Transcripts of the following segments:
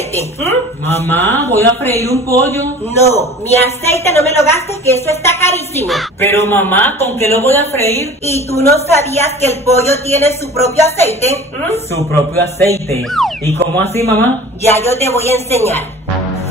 aceite? ¿Mm? Mamá, voy a freír un pollo. No, mi aceite no me lo gastes, que eso está carísimo. Pero mamá, ¿con qué lo voy a freír? ¿Y tú no sabías que el pollo tiene su propio aceite? ¿Mm? Su propio aceite. ¿Y cómo así, mamá? Ya yo te voy a enseñar.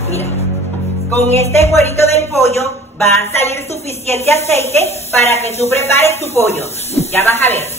Mira, con este cuerito del pollo va a salir suficiente aceite para que tú prepares tu pollo. Ya vas a ver.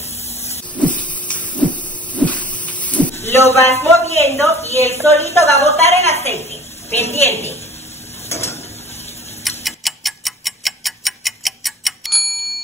Lo vas moviendo y él solito va a botar el aceite. Pendiente.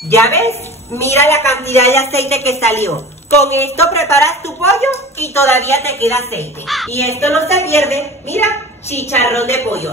¿Ya ves? Mira la cantidad de aceite que salió. Con esto preparas tu pollo y todavía te queda aceite. Y esto no se pierde. Mira, chicharrón de pollo.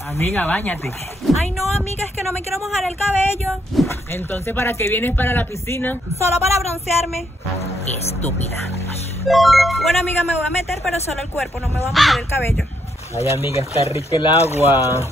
Amiga, bañate. Ay, no, amiga, que no me quiero mojar el cabello. Entonces, ¿para qué vienes para la piscina? Solo para broncearme. Estúpida. Bueno, amiga, me voy a meter, pero solo el cuerpo, no me voy a mojar el cabello. Ay, amiga, está rico el agua.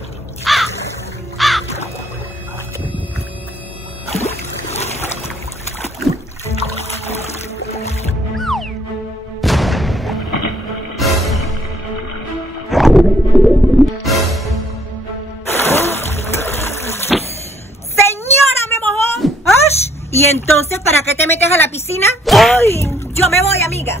La piscina? ¡Ay! Yo me voy, amiga.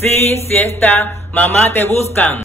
Sí, sí está. Mamá, te buscan.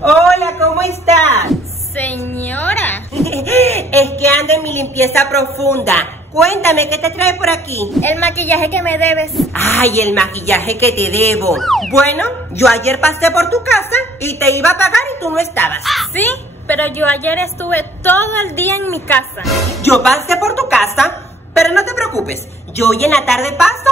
Hola, ¿cómo estás? Señora. es que ando en mi limpieza profunda. Cuéntame, ¿qué te trae por aquí? El maquillaje que me debes. Ay, el maquillaje que te debo. Bueno, yo ayer pasé por tu casa y te iba a pagar y tú no estabas. Sí, pero yo ayer estuve todo el día en mi casa. Yo pasé por tu casa, pero no te preocupes. Yo hoy en la tarde paso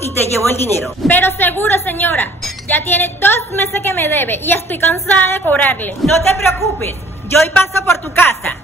y te llevo el dinero. Pero seguro, señora. Ya tiene dos meses que me debe y estoy cansada de cobrarle. No te preocupes, yo hoy paso por tu casa.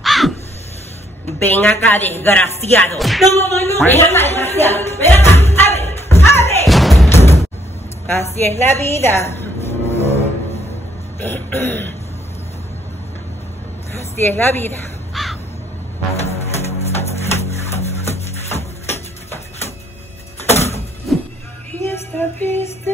Ven acá, desgraciado. No, no, no, no. Ven acá, desgraciado. Ven acá, abre, abre. Así es la vida. Así es la vida. Y esta triste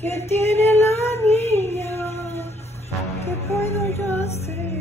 que tiene la niña, ¿qué puedo yo hacer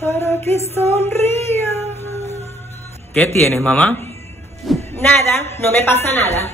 para que sonría? ¿Qué tienes, mamá? Nada, no me pasa nada.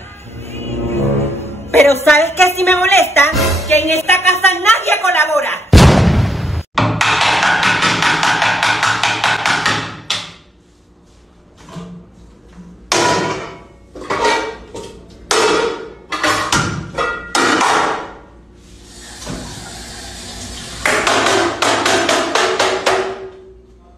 Pero ¿sabes qué sí me molesta? Que en esta casa nadie colabora.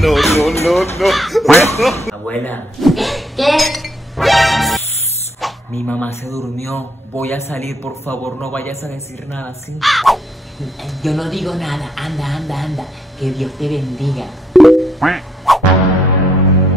No, no, no, no. Abuela, ¿Qué? mi mamá se durmió. Voy a salir, por favor, no vayas a decir nada, ¿sí? Yo no digo nada, anda, anda, anda. Que Dios te bendiga.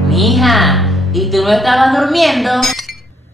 Mija, ¿y tú no estabas durmiendo?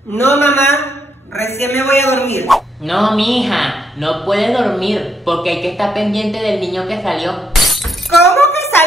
No, mamá, recién me voy a dormir. No, mija, no puedes dormir porque hay que estar pendiente del niño que salió.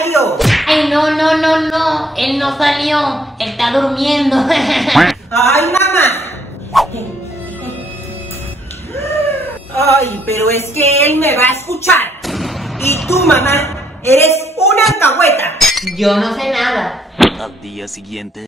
¿Cómo que salió? Ay, no, no, no, no, él no salió, él está durmiendo. Ay, mamá. Ay, pero es que él me va a escuchar. Y tú, mamá, eres una alcahueta. Yo no sé nada. Al día siguiente.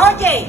Oye,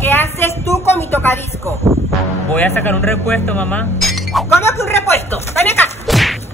¿qué haces tú con mi tocadisco? Voy a sacar un repuesto, mamá. ¿Cómo que un repuesto? Ven acá.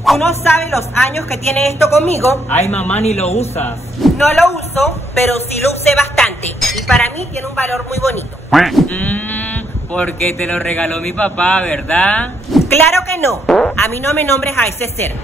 Tú no sabes los años que tiene esto conmigo. Ay, mamá, ni lo usas. No lo uso, pero sí lo usé bastante. Y para mí tiene un valor muy bonito. Mmm, porque te lo regaló mi papá, ¿verdad? Claro que no. A mí no me nombres a ese ser.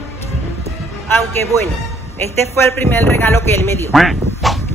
Aunque bueno, este fue el primer regalo que él me dio.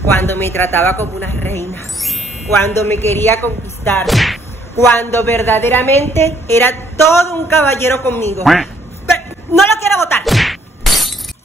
Cuando me trataba como una reina. Cuando me quería conquistar. Cuando verdaderamente era todo un caballero conmigo. No lo quiero votar.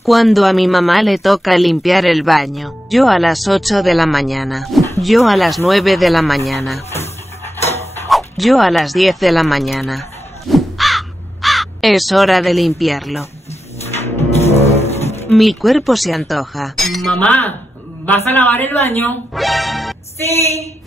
Cuando a mi mamá le toca limpiar el baño, yo a las 8 de la mañana, yo a las 9 de la mañana, yo a las 10 de la mañana. Es hora de limpiarlo. Mi cuerpo se antoja. Mamá, ¿vas a lavar el baño? Sí.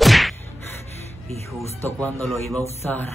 Y justo cuando lo iba a usar.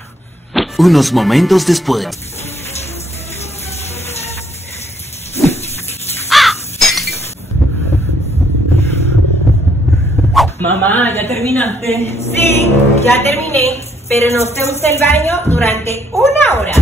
Unos momentos después. Mamá, ¿ya terminaste? Sí, ya terminé. Pero no se usa el baño durante una hora.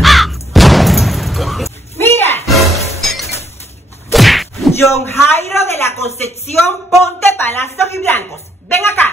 ¡Mira! John Jairo de la Concepción Ponte Palazos y Blancos. Ven acá.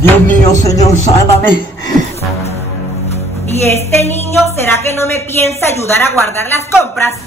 Dios mío, Señor, sáname. ¿Y este niño será que no me piensa ayudar a guardar las compras?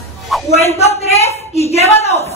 Cuento tres y llevo dos.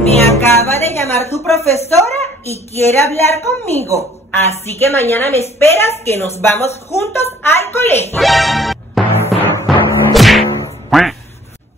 Me acaba de llamar tu profesora y quiere hablar conmigo. Así que mañana me esperas que nos vamos juntos al colegio.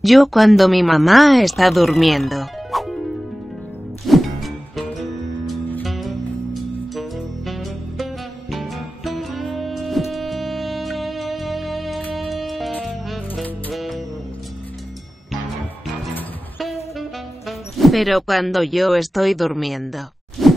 Yo cuando mi mamá está durmiendo. Pero cuando yo estoy durmiendo.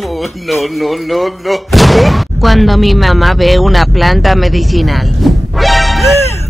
Oh, no, no, no, no. Cuando mi mamá ve una planta medicinal.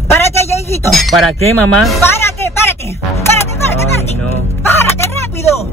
Párate allá, hijito. ¿Para qué, mamá? Párate, párate. Párate, párate, párate. no. Párate rápido.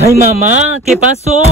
Ay, mamá, ¿qué pasó?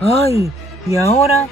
Ay, ¿y ahora?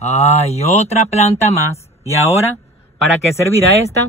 Ay, otra planta más. ¿Y ahora? ¿Para qué servirá esta?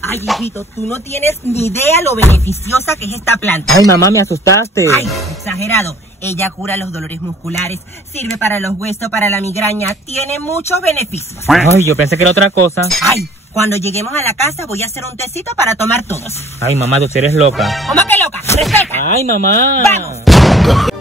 Ay, hijito, tú no tienes ni idea lo beneficiosa que es esta planta. Ay, mamá, me asustaste. Ay, exagerado. Ella cura los dolores musculares, sirve para los huesos, para la migraña, tiene muchos beneficios. Ay, yo pensé que era otra cosa. Ay, cuando lleguemos a la casa voy a hacer un tecito para tomar todos. Ay, mamá, tú eres loca. ¿Cómo que loca? Respeta. Ay, mamá. Vamos.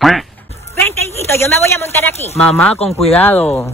Vente, hijito, yo me voy a montar aquí. Mamá, con cuidado.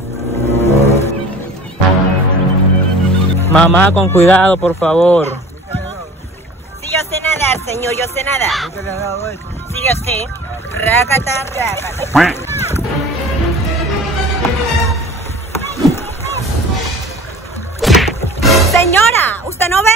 Mamá, con cuidado, por favor. Sí, yo sé nadar, señor, yo sé nadar. Sí, yo sé. Rácata, rácata. Señora, ¿usted no ve?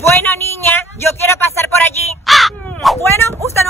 Bueno, niña, yo quiero pasar por allí. Mm, Bueno, ¿usted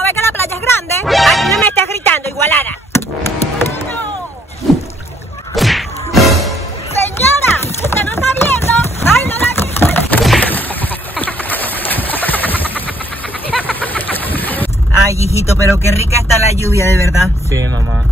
lluvia, de verdad. Sí, mamá.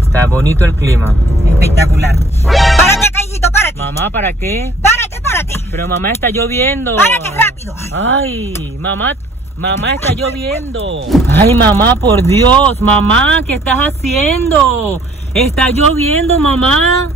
Está bonito el clima. Espectacular. Párate hijito, párate. Mamá, ¿para qué? Párate, párate. párate. Pero mamá está lloviendo. Párate rápido. Ay, mamá, mamá está lloviendo. Ay, mamá, por Dios, mamá, ¿qué estás haciendo? Está lloviendo, mamá.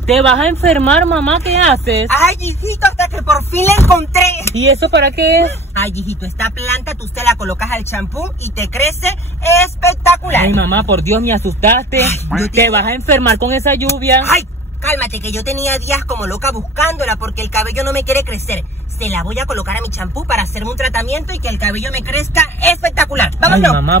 Te vas a enfermar, mamá, ¿qué haces? Ay, hijito, hasta que por fin la encontré. ¿Y eso para qué es? Ay, hijito, esta planta tú te la colocas al champú y te crece espectacular. Ay, mamá, por Dios, me asustaste. Te vas a enfermar con esa lluvia. Ay, cálmate, que yo tenía días como loca buscándola porque el cabello no me quiere crecer. Se la voy a colocar a mi champú para hacerme un tratamiento y que el cabello me crezca espectacular. Ay, Vámonos. mamá,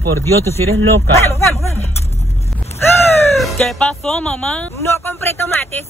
por Dios, tú sí eres loca. Vamos, vamos, vamos. ¿Qué pasó, mamá? No compré tomates.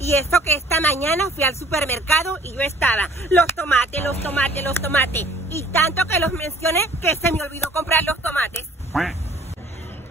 Y eso que esta mañana fui al supermercado y yo estaba, los tomates, los tomates, los tomates. Y tanto que los mencioné que se me olvidó comprar los tomates.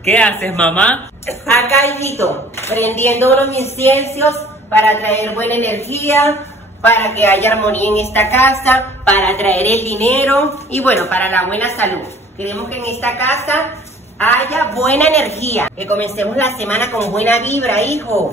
¿Qué haces, mamá? Acá, hijito, prendiendo unos inciensos para traer buena energía, para que haya armonía en esta casa, para traer el dinero y bueno, para la buena salud. Queremos que en esta casa haya buena energía, que comencemos la semana con buena vibra, hijo.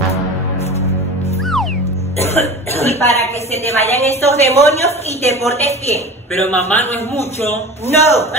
y para que se te vayan estos demonios y te portes bien. Pero mamá, no es mucho. No.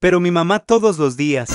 Pero mi mamá todos los días.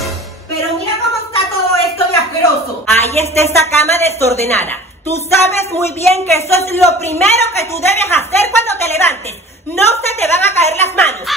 Pero mira cómo está todo esto de asqueroso. Ahí está esta cama desordenada. Tú sabes muy bien que eso es lo primero que tú debes hacer cuando te levantes. No se te van a caer las manos.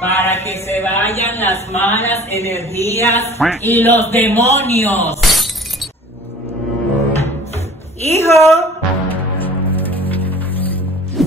Para que se vayan las malas energías y los demonios. Hijo.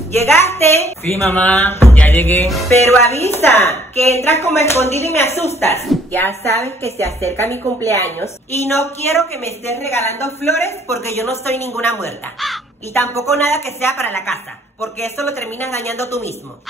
Llegaste. Sí, mamá, ya llegué. Pero avisa que entras como escondido y me asustas. Ya sabes que se acerca mi cumpleaños y no quiero que me estés regalando flores porque yo no soy ninguna muerta. Y tampoco nada que sea para la casa, porque eso lo terminas dañando tú mismo.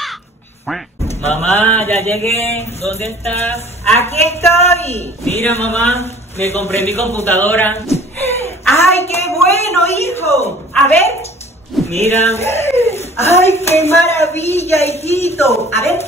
Mamá, ya llegué. ¿Dónde estás? Aquí estoy. Mira, mamá, me compré mi computadora. ¡Ay, qué bueno, hijo! A ver. Mira, ¡Ay, qué maravilla, hijito! A ver.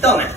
Toma.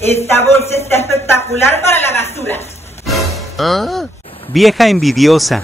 Esta bolsa está espectacular para la basura. Vieja envidiosa.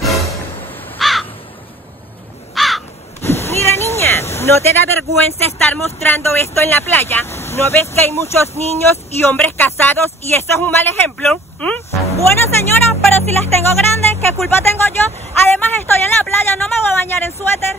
Mira, niña, ¿no te da vergüenza estar mostrando esto en la playa? ¿No ves que hay muchos niños y hombres casados y eso es un mal ejemplo? ¿Mm? Bueno, señora, pero si las tengo grandes, ¿qué culpa tengo yo? Además, estoy en la playa, no me voy a bañar en suéter.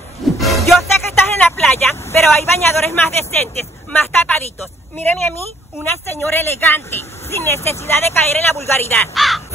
Yo sé que estás en la playa, pero hay bañadores más decentes, más tapaditos. Mírame a mí, una señora elegante, sin necesidad de caer en la vulgaridad.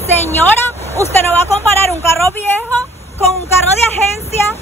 Señora, usted no va a comparar un carro viejo con un carro de agencia.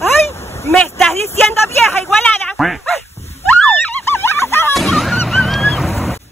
¡Ay! ¿Me estás diciendo vieja igualada?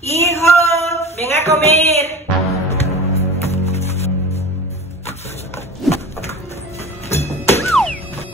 Hijo, ven a comer.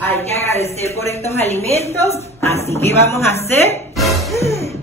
Hay que agradecer por estos alimentos, así que vamos a hacer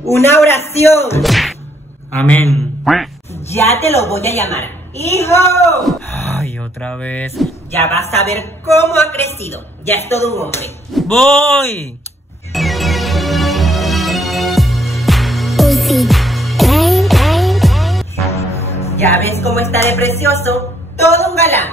una oración. amén. Ya te lo voy a llamar. Hijo, Ay, otra vez. ya vas a ver cómo ha crecido. Ya es todo un hombre. Voy. Ya ves cómo está de precioso. Todo un galán.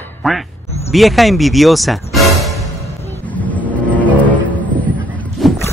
Vieja envidiosa.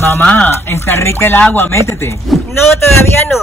Mamá, está rica el agua, métete. No, todavía no.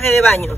Traje de baño?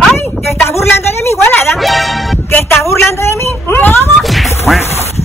¡Ay! ¿Te estás burlando de mí, igualada? ¿Te estás burlando de mí? ¿Cómo?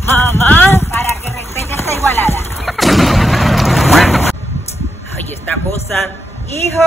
Mamá. Para que respete esta igualada. Ay, esta cosa. ¡Hijo!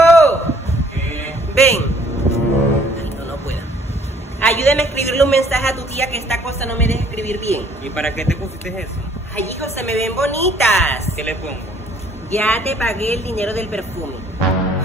Ven. Ay, no, no puedo. Ayúdame a escribirle un mensaje a tu tía que esta cosa no me deja escribir bien. ¿Y para qué te pusiste eso? Ay, hijo, se me ven bonitas. ¿Qué le pongo? Ya te pagué el dinero del perfume.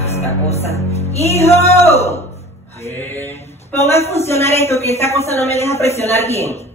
Esta cosa. ¡Hijo! ¿Qué? Ponga a funcionar esto, que esta cosa no me deja presionar bien.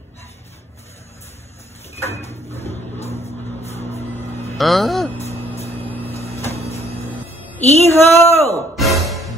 ¡Hijo!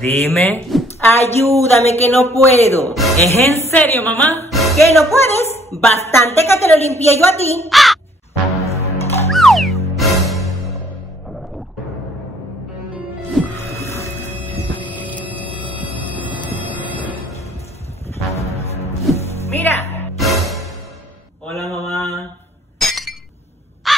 Dime. Ayúdame que no puedo. ¿Es en serio, mamá? ¿Que no puedes? Bastante que te lo limpié yo a ti.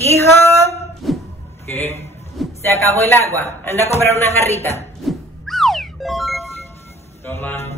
Hijo, ¿Qué? se acabó el agua. Anda a comprar una jarrita. Toma.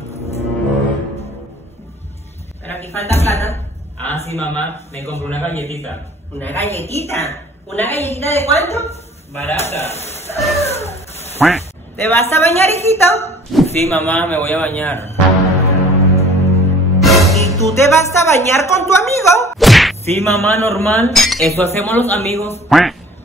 Pero aquí falta plata. Ah, sí, mamá. Me compré una galletita. Una galletita. ¿Una galletita de cuánto? Barata. ¿Te vas a bañar, hijito? Sí, mamá, me voy a bañar. ¿Y tú te vas a bañar con tu amigo? Sí, mamá, normal. Eso hacemos los amigos.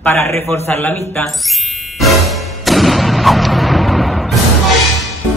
Para reforzar la amistad.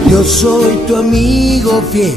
Yo soy tu amigo fiel.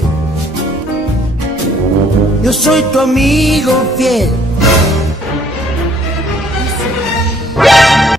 Yo soy tu amigo fiel.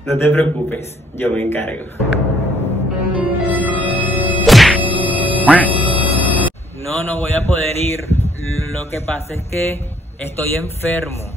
No te preocupes, yo me encargo. No, no voy a poder ir. Lo que pasa es que estoy enfermo.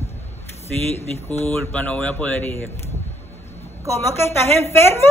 Sí, disculpa, no voy a poder ir. ¿Cómo que estás enfermo?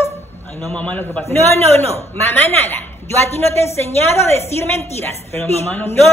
Ay, no, mamá, lo que pasa es No, que... no, no, mamá nada. Yo a ti no te he enseñado a decir mentiras. Pero, Y- mamá, no- No,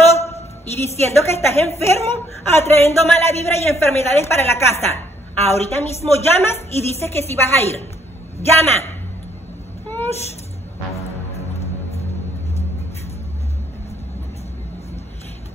y diciendo que estás enfermo, atrayendo mala vibra y enfermedades para la casa. Ahorita mismo llamas y dices que sí vas a ir. Llama. Ush.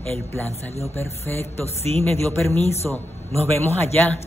El plan salió perfecto, sí, me dio permiso. Nos vemos allá.